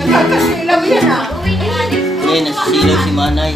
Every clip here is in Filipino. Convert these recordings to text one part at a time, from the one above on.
Nagkakasilaw yan ah. Hindi, nasisilaw si Manay.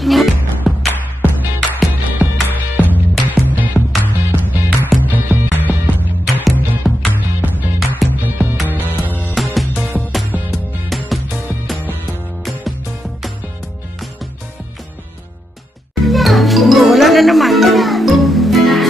Wala na naman.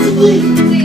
Sige.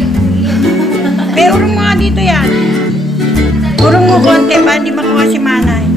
Mo konti ba? Di makuha si Manay.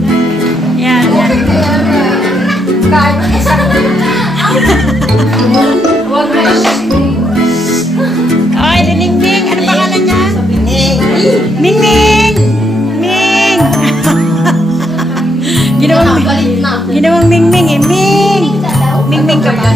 Yan, yan. Okay, Niningning. Ano pangalan niya? Ming Ming! Ming! ginawang, ginawang Ming Ming eh. Ming! Ming Ming ka ba?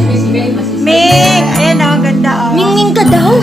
Ming! Ayan oh, ang ganda oh. Mingming ka daw?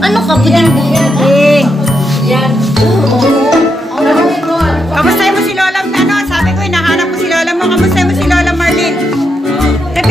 Ano ka? Buding-buding ka? Ming! Kamusta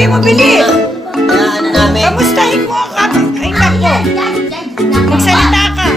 mo, bilis! Kaya ano namin? Kamustahin mo ang kapit. Ay, nako. Magsalita ka.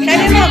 Sabi mo,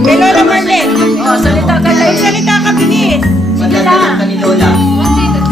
kay Lola Marlene. Oh, salita ka. Magsalita ka, bilis. Magdadala ka ni Lola.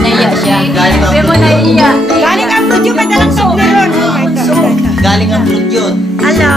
Naiya siya. Galing ang Pero naiya. Galing ang video, madalang tableron. Oh. Galing ang fruit yun. Hello.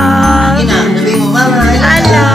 Ina, sabi mo, Mama, Hello.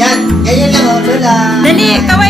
Yan, ganyan lang oh, Lola. Dali, kaway-kaway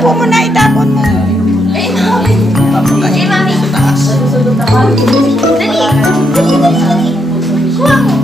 Isupo mo na, itapon mo. Eh, mami. Dali. Dali, dali, dali. Kuha mo.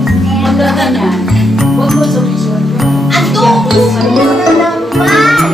Ang tungkol mo na naman.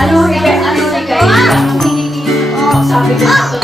Ano kaya ano kaya? Oh, Sabi ko sa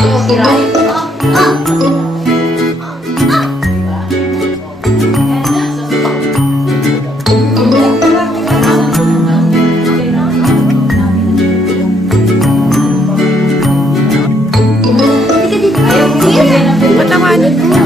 totoo kiray. Patawanin mo.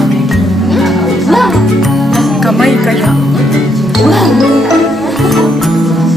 Kamay kaya.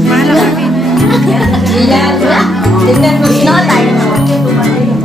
Bahala kami. Tingnan mo siya. Tayo.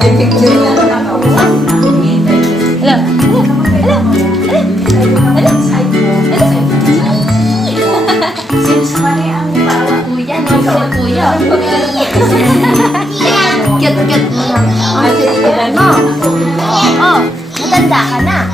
May picture na. Hello. Hello. Hello. Hello. Since mali ang bawa Kuya, no, si kuya. Cute, cute. Oh, cute mo. matanda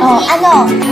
oh, ano?